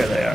Here they are.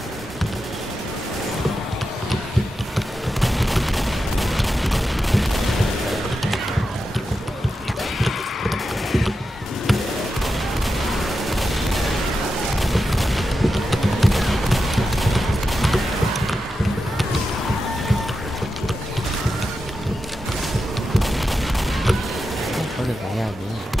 What did they have?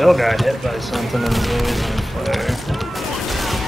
Got hit by something and on fire.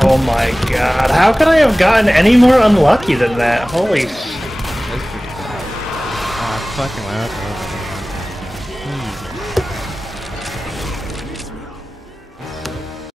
Oh my god, how could I have gotten any more unlucky than that? Holy sh- Ah, fucking up.